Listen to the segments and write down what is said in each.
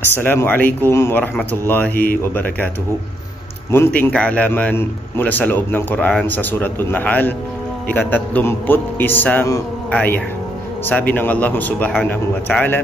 Assalamualaikum warahmatullahi wabarakatuh. Munting kaalaman mula sa loob ng Quran sa Suratul Nahl, ikatatlumput isang ayah. Sabi ng Allah subhanahu wa ta'ala,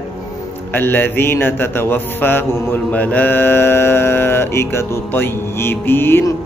Alladhina tatawaffahumul malaikatu tayyibin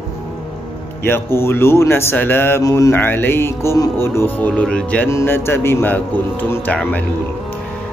Yaquluna salamun alaykum udkhulul jannata bima kuntum ta'malun.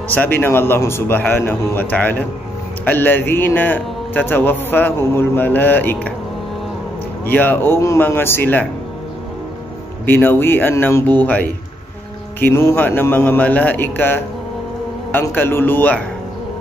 Sabi ng Allah subhanahu wa ta'ala, alladhina tatawaffahumul malaika. Yaong mga sila binawian ng buhay kinuha ng mga malaika ang kaluluwa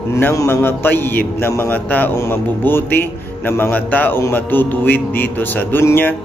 ng mga tayyib ng mga taong mabubuti ng mga taong matutuwid dito sa dunya.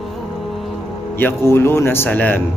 Yakuluna salam.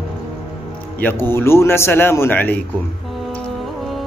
Yakuluna salamun alaikum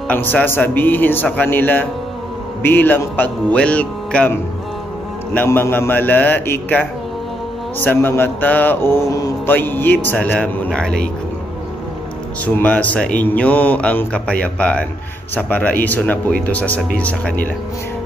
ang sasabihin sa kanila bilang pag-welcome ng mga malaika sa mga taong tayyib. Salamun alaikum. Suma sa inyo ang kapayapaan. Sa paraiso na po ito sasabihin sa kanila.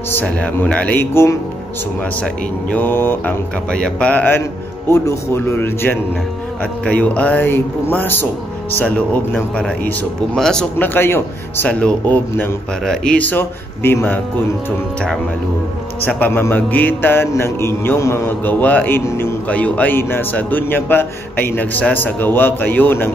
Salamun alaikum. Suma sa inyo ang kapayapaan. Udukhulul jannah. At kayo ay pumasok sa loob ng paraiso. Pumasok na kayo sa loob ng paraiso bima kuntum ta'malun. Sa pamamagitan ng inyong mga gawain nung kayo ay nasa dunya pa ay nagsasagawa kayo ng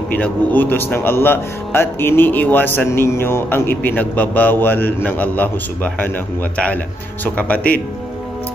ipinag-uutos ng Allah at iniiwasan ninyo ang ipinagbabawal ng Allah subhanahu wa ta'ala. So kapatid,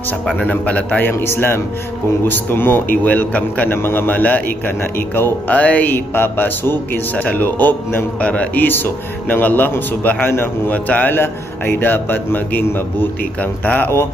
sa pananampalatayang Islam, kung gusto mo i-welcome ka ng mga malaika na ikaw ay papasukin sa loob ng paraiso ng Allah subhanahu wa ta'ala, ay dapat maging mabuti kang tao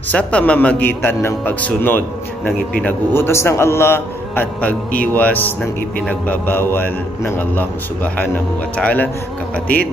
sa pamamagitan ng pagsunod ng ipinag-uutos ng Allah at pag-iwas ng ipinagbabawal ng Allah subhanahu wa ta'ala. Kapatid,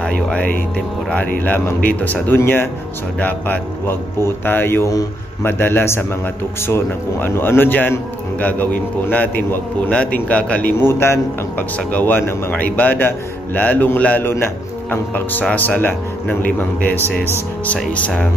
tayo ay temporary lamang dito sa dunya. So dapat wag po tayong madala sa mga tukso ng kung ano-ano dyan. Ang gagawin po natin wag po natin kakalimutan ang pagsagawa ng mga ibada lalong lalo na ang pagsasala ng limang beses sa isang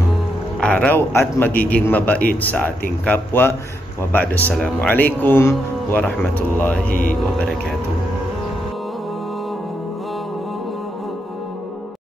araw at magiging mabait sa ating kapwa. Wa ba'da salamu alaikum wa rahmatullahi wa barakatuh